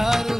ಯಾರು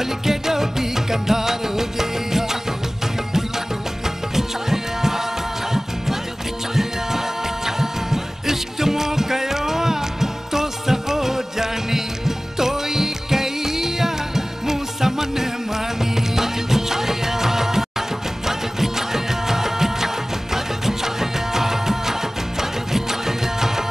Colique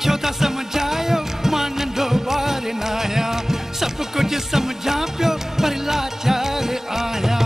छो था समझायो माँ नंढो ॿार न आहियाँ सभु कुझु पियो, पर लाचार आहियाँ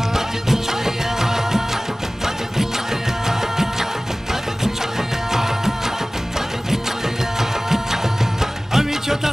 अवी छो था